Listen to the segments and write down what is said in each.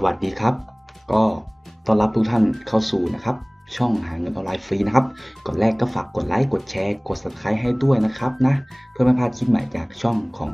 สวัสดีครับ ก็ต้อนรับทุกท่านเข้าสู่นะครับ ช่องหาเงินออนไลน์ฟรีนะครับ ก่อนแรกก็ฝากกดไลค์กดแชร์กด subscribe ให้ด้วยนะครับนะ เพื่อไม่พลาดคลิปใหม่จากช่องของ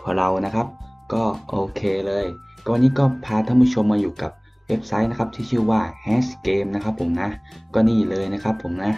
พวกเรานะครับ ก็โอเคเลย ก็วันนี้ก็พาท่านผู้ชมมาอยู่กับเว็บไซต์นะครับที่ชื่อว่า Hash Game นะครับผมนะ ก็นี่เลยนะครับผมนะ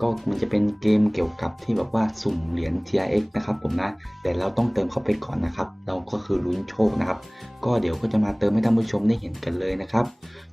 ก็มันจะเป็นเกมเกี่ยวกับที่แบบว่าสุ่มเหรียญ TRX นะครับผมนะ แต่เราต้องเติมเข้าไปก่อนนะครับ เราก็คือลุ้นโชคนะครับ ก็เดี๋ยวก็จะมาเติมให้ท่านผู้ชมได้เห็นกันเลยนะครับ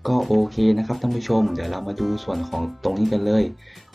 ก็โอเคนะครับท่านผู้ชม เดี๋ยวเรามาดูส่วนของตรงนี้กันเลย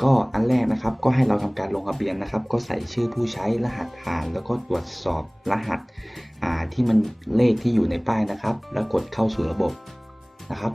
ก็อันแรกนะครับ ก็ให้เราทำการลงทะเบียนนะครับ ก็ใส่ชื่อผู้ใช้รหัสผ่าน แล้วก็ตรวจสอบรหัสที่มันเลขที่อยู่ในป้ายนะครับ แล้วกดเข้าสู่ระบบนะครับ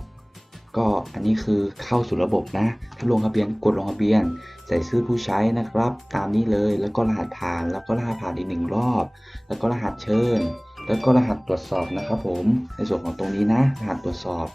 ก็อันนี้คือเข้าสู่ระบบนะ ถ้าลงทะเบียนกดลงทะเบียน ใส่ชื่อผู้ใช้นะครับ ตามนี้เลยแล้วก็รหัสผ่านแล้วก็รหัสผ่านอีกหนึ่งรอบ แล้วก็รหัสเชิญ แล้วก็รหัสตรวจสอบนะครับผมในส่วนของตรงนี้นะ รหัสตรวจสอบ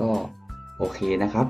ก็โอเคนะครับ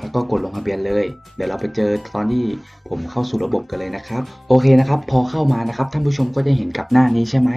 แล้วก็กดลงทะเบียนเลย เดี๋ยวเราไปเจอตอนที่ผมเข้าสู่ระบบกันเลยนะครับ โอเคนะครับ พอเข้ามานะครับท่านผู้ชมก็จะเห็นกับหน้านี้ใช่ไหม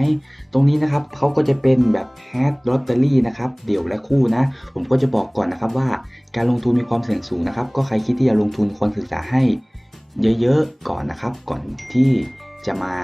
ตรงนี้นะครับเขาก็จะเป็นแบบแฮชลอตเตอรี่นะครับเดี่ยวและคู่นะ ผมก็จะบอกก่อนนะครับว่าการลงทุนมีความเสี่ยงสูงนะครับ ก็ใครคิดที่จะลงทุนควรศึกษาให้เยอะๆก่อนนะครับ ก่อนที่จะมา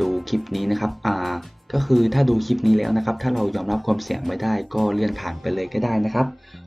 ดูคลิปนี้นะครับอ่า ก็คือถ้าดูคลิปนี้แล้วนะครับ ถ้าเรายอมรับความเสี่ยงไม่ได้ ก็เลื่อนผ่านไปเลยก็ได้นะครับ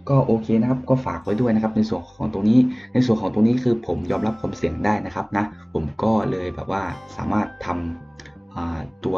ก็โอเคนะครับ ก็ฝากไว้ด้วยนะครับ ในส่วนของตรงนี้ ในส่วนของตรงนี้คือผมยอมรับความเสี่ยงได้นะครับนะ ผมก็เลยแบบว่าสามารถทำอ่าตัว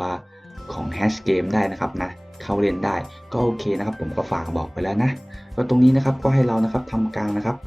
ของแฮชเกมได้นะครับนะเข้าเล่นได้ก็โอเคนะครับ ผมก็ฝากบอกไปแล้วนะก็ตรงนี้นะครับก็ให้เรานะครับทำการนะครับ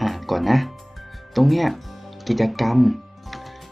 อ่าก่อนนะ ตรงเนี้ยกิจกรรม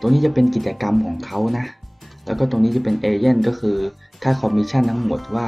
ตรงนี้จะเป็นกิจกรรมของเขานะ แล้วก็ตรงนี้จะเป็นเอเจนต์ก็คือค่าคอมมิชชั่นทั้งหมดว่า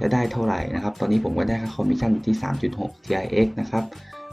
จะได้เท่าไหร่นะครับ ตอนนี้ผมก็ได้ค่าคอมมิชชั่นอยู่ที่ 3.6 TIX นะครับ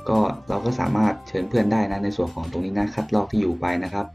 ก็เราก็สามารถเชิญเพื่อนได้นะในส่วนของตรงนี้นะคัดลอกที่อยู่ไปนะครับ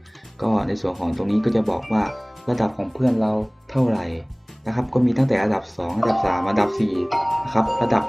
ก็ในส่วนของตรงนี้ก็จะบอกว่าระดับของเพื่อนเราเท่าไหร่นะครับ ก็มีตั้งแต่ระดับ 2 ระดับ 3 ระดับ4นะครับ ระดับ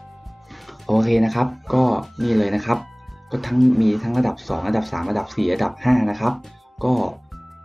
5 โอเคนะครับ ก็นี่เลยนะครับ ก็ทั้งมีทั้งระดับ 2 ระดับ 3 ระดับ 4 ระดับ 5 นะครับ ก็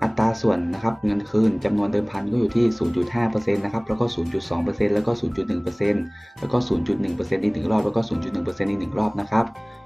อัตราส่วนนะครับเงินคืนจำนวนเดิมพันก็อยู่ที่ 0.5%นะครับแล้วก็ 0.2%แล้วก็ 0.1%แล้วก็ 0.1%อีกหนึ่งรอบแล้วก็ 0.1%อีกหนึ่งรอบนะครับ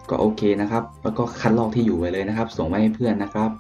ก็โอเคนะครับแล้วก็คัดลอกที่อยู่ไว้เลยนะครับ ส่งไว้ให้เพื่อนนะครับ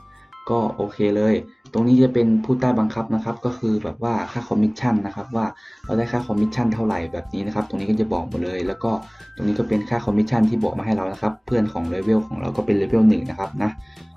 ก็โอเคเลย ตรงนี้จะเป็นผู้ใต้บังคับนะครับ ก็คือแบบว่าค่าคอมมิชชั่นนะครับว่าเราได้ค่าคอมมิชชั่นเท่าไหร่แบบนี้นะครับ ตรงนี้ก็จะบอกหมดเลย แล้วก็ตรงนี้ก็เป็นค่าคอมมิชชั่นที่บอกมาให้เรานะครับ เพื่อนของเลเวลของเราก็เป็นเลเวลหนึ่งนะครับนะ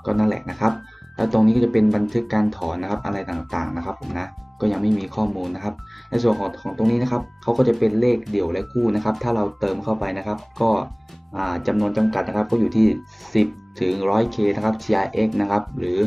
ก็นั่นแหละนะครับ แล้วตรงนี้ก็จะเป็นบันทึกการถอนนะครับอะไรต่างๆนะครับผมนะก็ยังไม่มีข้อมูลนะครับ ในส่วนของของตรงนี้นะครับเขาก็จะเป็นเลขเดี่ยวและคู่นะครับ ถ้าเราเติมเข้าไปนะครับ ก็อ่าจำนวนจำกัดนะครับ ก็อยู่ที่ 10 ถึง 100k นะครับ TRX นะครับ หรือ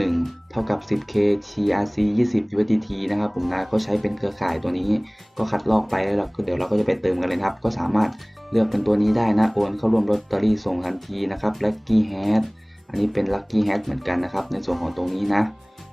1 เท่ากับ 10k TRC 20 USDT นะครับ ผมนะก็ใช้เป็นเครือข่ายตัวนี้ ก็คัดลอกไปแล้วเราเดี๋ยวเราก็จะไปเติมกันเลยครับ ก็สามารถเลือกเป็นตัวนี้ได้นะ โอนเข้าร่วมลอตเตอรี่ส่งทันทีนะครับ Lucky Hat อันนี้เป็น Lucky Hat เหมือนกันนะครับ ในส่วนของตรงนี้นะ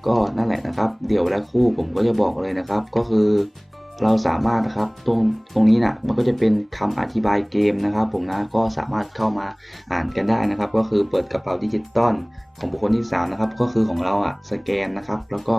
ก็นั่นแหละนะครับ เดี่ยวและคู่ผมก็จะบอกเลยนะครับ ก็คือเราสามารถนะครับตรงตรงนี้นะมันก็จะเป็นคำอธิบายเกมนะครับ ผมนะก็สามารถเข้ามาอ่านกันได้นะครับ ก็คือเปิดกระเป๋าดิจิตอลของบุคคลที่3นะครับ ก็คือของเราอะสแกนนะครับ แล้วก็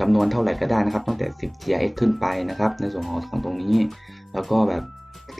จำนวนเท่าไหร่ก็ได้นะครับตั้งแต่ 10 TRX ขึ้นไปนะครับ ในส่วนของของตรงนี้ แล้วก็แบบ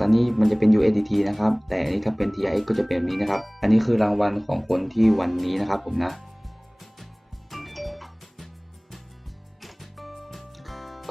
ตอนนี้มันจะเป็น USDT นะครับ แต่อันนี้ถ้าเป็น TRX ก็จะเป็นแบบนี้นะครับ อันนี้คือรางวัลของคนที่วันนี้นะครับผมนะ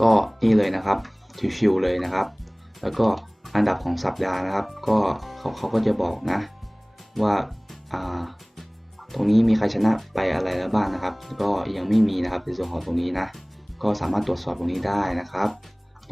ก็นี่เลยนะครับ ชิวๆเลยนะครับ แล้วก็อันดับของสัปดาห์นะครับ ก็เขาเขาก็จะบอกนะ ว่าอ่าตรงนี้มีใครชนะไปอะไรแล้วบ้างนะครับ ก็ยังไม่มีนะครับในส่วนของตรงนี้นะ ก็สามารถตรวจสอบตรงนี้ได้นะครับ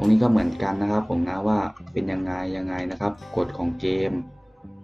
รงนี้ก็เหมือนกันนะครับ ผมนะว่าเป็นยังไงยังไงนะครับกฎของเกม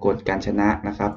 กฎการชนะนะครับ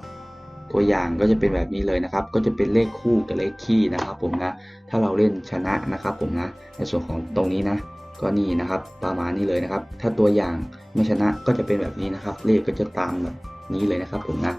ตัวอย่างก็จะเป็นแบบนี้เลยนะครับ ก็จะเป็นเลขคู่กับเลขคี่นะครับ ผมนะถ้าเราเล่นชนะนะครับ ผมนะในส่วนของตรงนี้นะ ก็นี่นะครับประมาณนี้เลยนะครับ ถ้าตัวอย่างไม่ชนะก็จะเป็นแบบนี้นะครับ เลขก็จะตามแบบนี้เลยนะครับ ผมนะ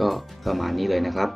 ก็ประมาณนี้เลยนะครับ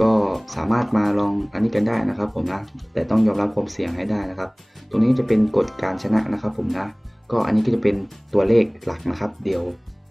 ก็สามารถมาลองอันนี้กันได้นะครับผมนะ แต่ต้องยอมรับความเสี่ยงให้ได้นะครับ ตรงนี้จะเป็นกฎการชนะนะครับผมนะ ก็อันนี้ก็จะเป็นตัวเลขหลักนะครับ เดียว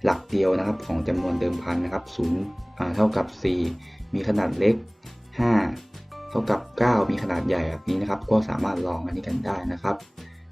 หลักเดียวนะครับของจำนวนเดิมพันนะครับ0อ่าเท่ากับ 4 มีขนาดเล็ก 5 เท่ากับ 9 มีขนาดใหญ่แบบนี้นะครับ ก็สามารถลองอันนี้กันได้นะครับ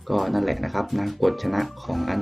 ก็นั่นแหละนะครับนะกฎชนะของอัน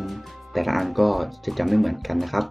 แต่ละอันก็จะจำไม่เหมือนกันนะครับ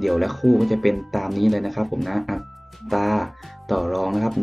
เดี่ยวและคู่ก็จะเป็นตามนี้เลยนะครับ ผมนะอัตราต่อรองนะครับ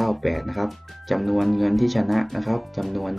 1.98 นะครับจำนวนเงินที่ชนะนะครับจำนวน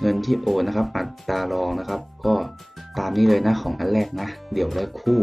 เงินที่โอนนะครับ อัตรารองนะครับ ก็ตามนี้เลยนะของอันแรกนะ เดี่ยวและคู่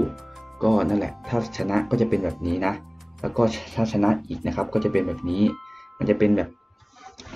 ก็นั่นแหละ ถ้าชนะก็จะเป็นแบบนี้นะ แล้วก็ถ้าชนะอีกนะครับ ก็จะเป็นแบบนี้ มันจะเป็นแบบ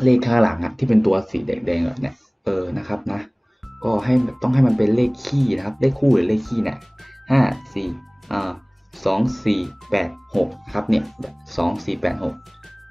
เลขข้างหลังอะที่เป็นตัวสีแดงๆแบบเนี้ยเออนะครับนะ ก็ให้ต้องให้มันเป็นเลขคี่นะครับ เลขคู่หรือเลขคี่เนี่ยห้าสี่อ่าสองสี่แปดหกครับเนี่ยสองสี่แปดหก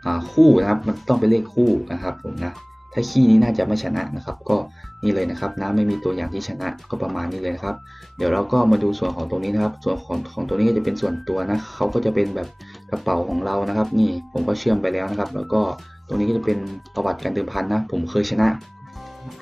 อ่าคู่นะครับ มันต้องเป็นเลขคู่นะครับผมนะ ถ้าคี่นี้น่าจะไม่ชนะนะครับ ก็นี่เลยนะครับนะไม่มีตัวอย่างที่ชนะก็ประมาณนี้เลยนะครับ เดี๋ยวเราก็มาดูส่วนของตรงนี้นะครับ ส่วนของของตัวนี้ก็จะเป็นส่วนตัวนะเขาก็จะเป็นแบบกระเป๋าของเรานะครับ นี่ผมก็เชื่อมไปแล้วนะครับ แล้วก็ตรงนี้ก็จะเป็นประวัติการเดิมพันนะ ผมเคยชนะ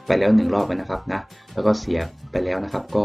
ไปแล้วหนึ่งรอบแล้วนะครับนะ แล้วก็เสียไปแล้วนะครับ ก็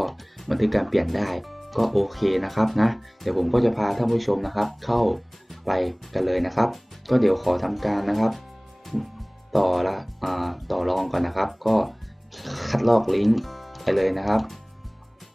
บันทึกการเปลี่ยนได้ก็โอเคนะครับนะ เดี๋ยวผมก็จะพาท่านผู้ชมนะครับ เข้าไปกันเลยนะครับ ก็เดี๋ยวขอทำการนะครับ ต่อละอ่าต่อรองก่อนนะครับ ก็คัดลอกลิงก์ไปเลยนะครับ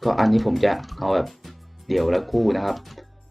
ก็อันนี้ผมจะเอาแบบเดี่ยวและคู่นะครับ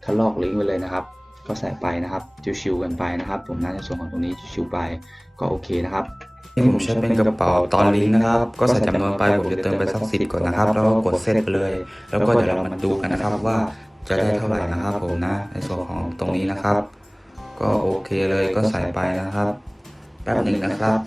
คัดลอกลิงก์ไปเลยนะครับ ก็ใส่ไปนะครับชิวๆกันไปนะครับ ผมน่าในส่วนของตรงนี้ชิวๆไปก็โอเคนะครับนี่ผมใช้เป็นกระเป๋าตอนลิงก์นะครับ ก็ใส่จำนวนไปผมจะเติมไปสักสิบก่อนนะครับ แล้วก็กดเซตไปเลย แล้วก็เดี๋ยวเรามาดูกันนะครับว่าจะได้เท่าไหร่นะครับ ผมนะในส่วนของตรงนี้นะครับ ก็โอเคเลยก็ใส่ไปนะครับ แป๊บหนึ่งนะครับ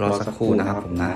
รอสักครู่นะครับผมนะ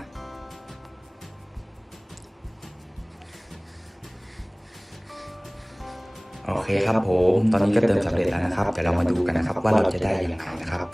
โอเคครับผมตอนนี้ก็เติมสำเร็จแล้วนะครับเดี๋ยวเรามาดูกันนะครับ ว่าเราจะได้ยังไงนะครับ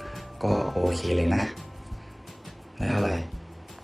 ก็โอเคเลยนะได้เท่าไหร่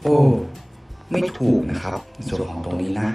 โอ้ ไม่ถูกนะครับในส่วนของตรงนี้นะ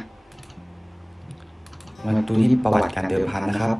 มาดูที่ประวัติการเดิมพันนะครับ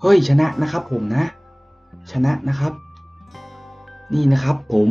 เฮ้ยชนะนะครับผมนะ ชนะนะครับ นี่นะครับผม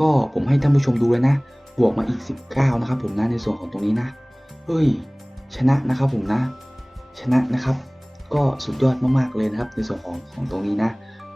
ก็ผมให้ท่านผู้ชมดูแล้วนะ บวกมาอีก 19 นะครับ ผมนะในส่วนของตรงนี้นะ เฮ้ย ชนะนะครับผมนะ ชนะนะครับ ก็สุดยอดมากๆเลยนะครับ ในส่วนของของตรงนี้นะ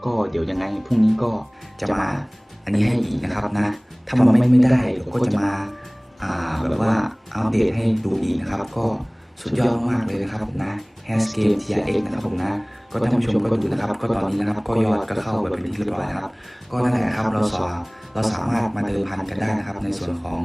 ก็เดี๋ยวยังไงพรุ่งนี้ก็จะมาอันนี้ให้อีกนะครับนะ ถ้ามันไม่ไม่ได้ผมก็จะมาอ่าแบบว่าอัปเดตให้ดูอีกนะครับ ก็สุดยอดมากเลยนะครับผมนะ Hasgame TRX นะครับผมนะ ก็ท่านผู้ชมก็ดูนะครับ ก็ตอนนี้นะครับก็ยอดก็เข้าไปเป็นที่เรียบร้อยนะครับ ก็นั่นแหละครับเราสามเราสามารถมาเดิมพันกันได้นะครับ ในส่วนของ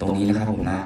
ตรงนี้นะครับผมนะ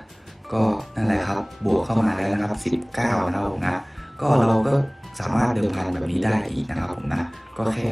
ก็นั่นแหละครับ บวกเข้ามาแล้วนะครับ 19นะครับผมนะ ก็เราก็สามารถเดิมพันแบบนี้ได้อีกนะครับผมนะ ก็แค่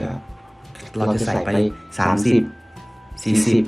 เราจะใส่ไป 30 40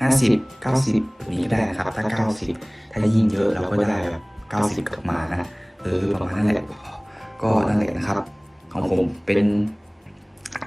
50 90แบบนี้ก็ได้นะครับ ถ้า 90 ถ้ายิ่งเยอะเราก็ได้แบบ90 กลับมานะ เออประมาณนั้นแหละ ก็นั่นแหละนะครับ ของผมเป็น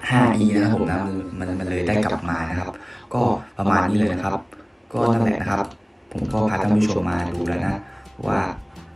5e นะครับผมนะมันมันเลยได้กลับมานะครับ ก็ประมาณนี้เลยนะครับ ก็นั่นแหละนะครับ ผมก็พาท่านผู้ชมมาดูแล้วนะว่า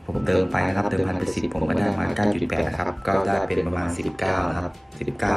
ผมเติมไปนะครับ เติมพันไปสิบผมก็ได้มา 9.8 นะครับ ก็ได้เป็นประมาณ 19 นะครับ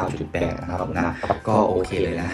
19.8 นะครับนะ ก็โอเคเลยนะ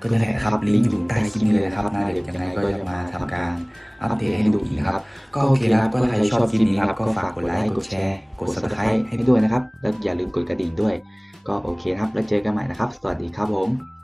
ก็นั่นแหละครับลิงก์อยู่ใต้คลิปนี้เลยนะครับนะเดี๋ยวยังไงก็จะมาทำการอัปเดตให้ดูอีกนะครับ ก็โอเคแล้วก็ถ้าใครชอบคลิปนี้ครับก็ฝากกดไลค์กดแชร์กดซับสไครต์ให้ด้วยนะครับ แล้วอย่าลืมกดกระดิ่งด้วย ก็โอเคครับแล้วเจอกันใหม่นะครับ สวัสดีครับผม